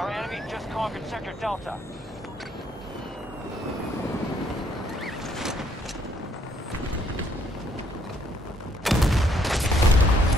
Our Enemy just conquered Sector Delta.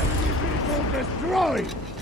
Enemy vehicle destroyed!